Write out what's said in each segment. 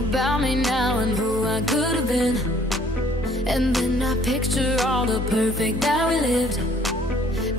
about me now and who I could have been. And then I picture all the perfect that we lived.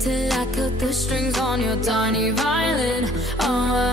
Till I cut the strings on your tiny violin. Oh,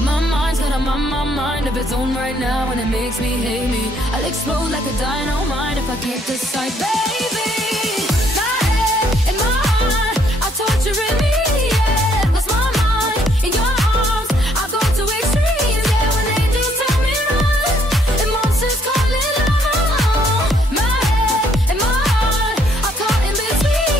my mind's got a my, my mind of its own right now, and it makes me hate me. I'll explode like a dynamite if I can't decide, baby.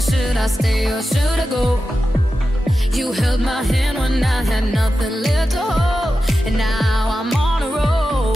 Should I stay or should I go? You held my hand when I had nothing left to hold, and now I'm on a roll.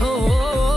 Oh,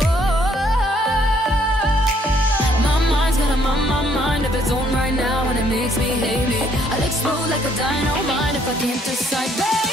my mind's got a my, mind of its own right now, and it makes me hate me. I'll explode like a dynamite if I can't decide, baby.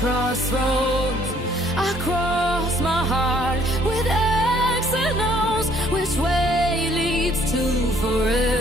crossroads. I cross my heart with X and O's. Which way leads to forever?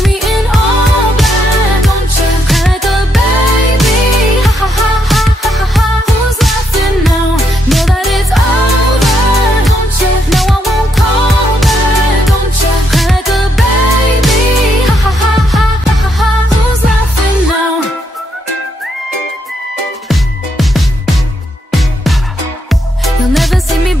never see me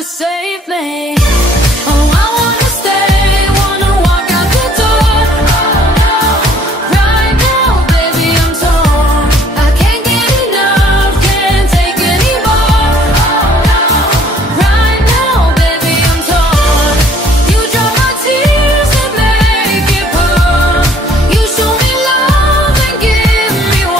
to save me.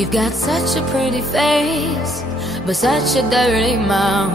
You've got such a pretty face, but such a dirty mouth.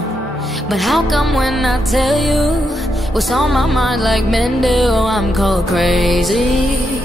But how come when I tell you what's on my mind, like men do, I'm called crazy?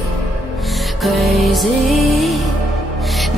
Crazy.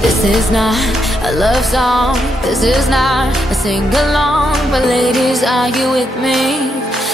This is not a love song, this is not a sing along. But ladies, are you with me?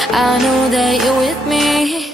I know that you're with me.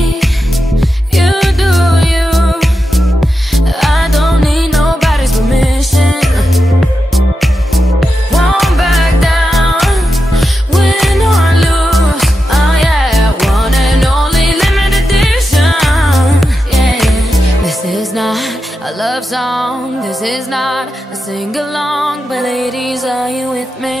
song. This is not a sing along, but ladies, are you with me?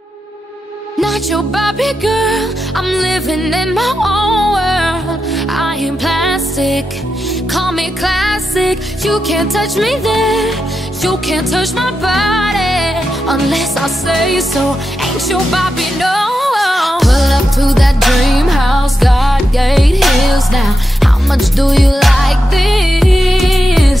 classic, call me classic. You can't touch me there, you can't touch my body Unless I say so, ain't your Bobby, no. Pull up to that dream house, God gate hills now How much do you like this?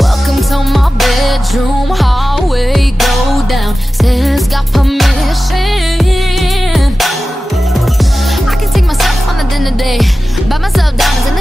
Welcome to my bedroom, hallway. Go down Says got permission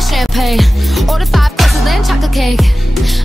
champagne. Order five courses and chocolate cake.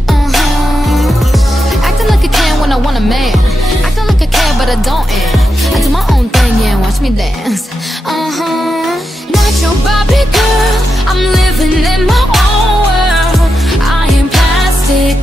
Uh huh. Acting like a can when I want a man. Acting like a can, but I don't end. I do my own thing, yeah, watch me dance. Uh huh. Not your Barbie girl, I'm living in my own world. I am plastic,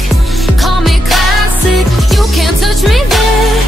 call me classic. You can't touch me there,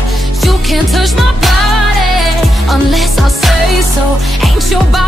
you can't touch my body unless I say so. Ain't your body.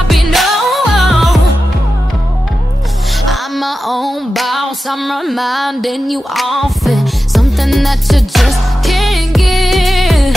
else I'm reminding you often Something that you just can't get.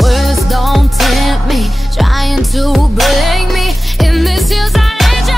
Words don't tempt me Trying to break me. In this heels I ain't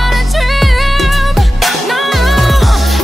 No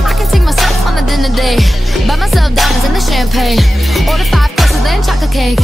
I can take myself on a dinner date. Buy myself diamonds and the champagne. Order five courses then chocolate cake.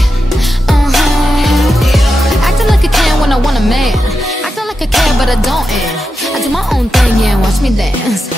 Uh-huh. Acting like I can when I want a man. Acting like I care but I don't end. I do my own thing, yeah, watch me dance.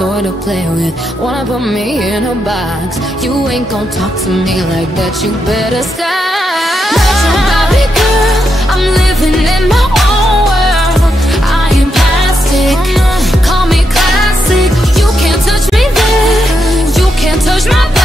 toy to play with. Wanna put me in a box. You ain't gon' talk to me like that. You better stop. Barbie girl, I'm living in my own world. I am plastic. Call me classic. You can't touch me there. You can't touch my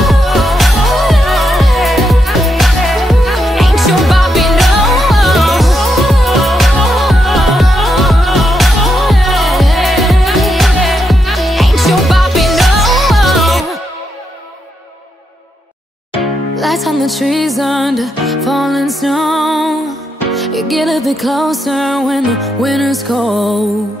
A bit closer when the winter's cold.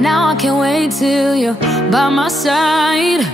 Now I can't wait till you're by my side.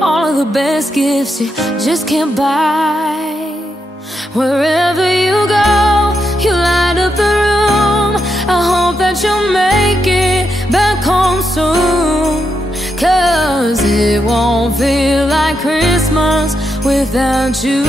All of the best gifts you just can't buy. Wherever you go, you light up the room. I hope that you'll make it back home soon. Cause it won't feel like Christmas without you.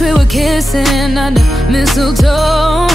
Wish we were kissing under mistletoe.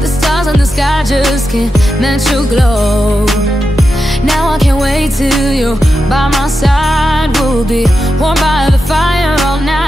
The stars in the sky just can't match your glow. Now I can't wait till you're by my side. We'll be warm by the fire all night.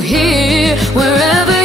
Here. Wherever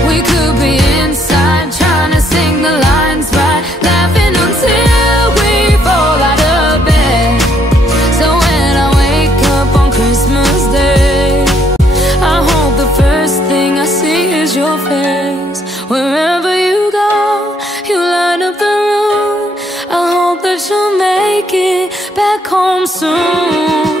make it back home soon.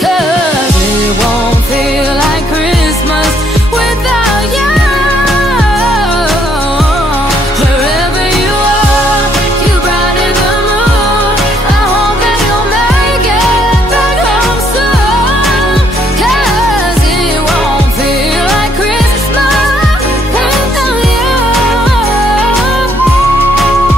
Cause it won't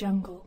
Jungle.